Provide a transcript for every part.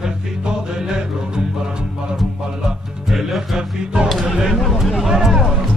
ejército del Ebro, rumba, rumba, rumba, la, el ejército del Ebro, rumba,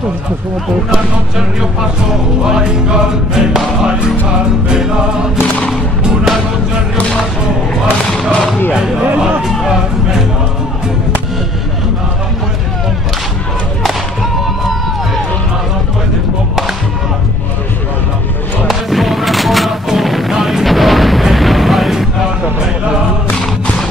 rumba, Una noche el río pasó, ay Carmela, ay Carmela.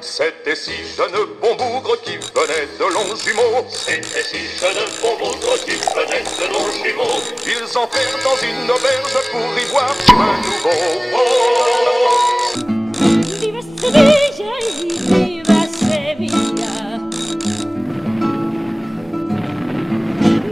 C'était six jeunes bons bougres qui venaient de longs jumeaux. C'était six jeunes Ils entrèrent dans une auberge pour y voir un nouveau. Viva Sevilla y viva Sevilla.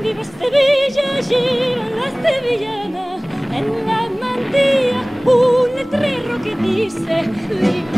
Viva Sevilla, lleva la sevillana en la mantilla un letrero que dice Viva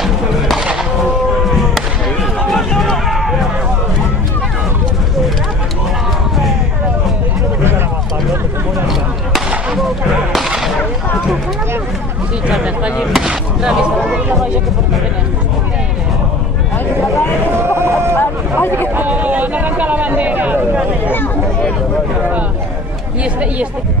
y este.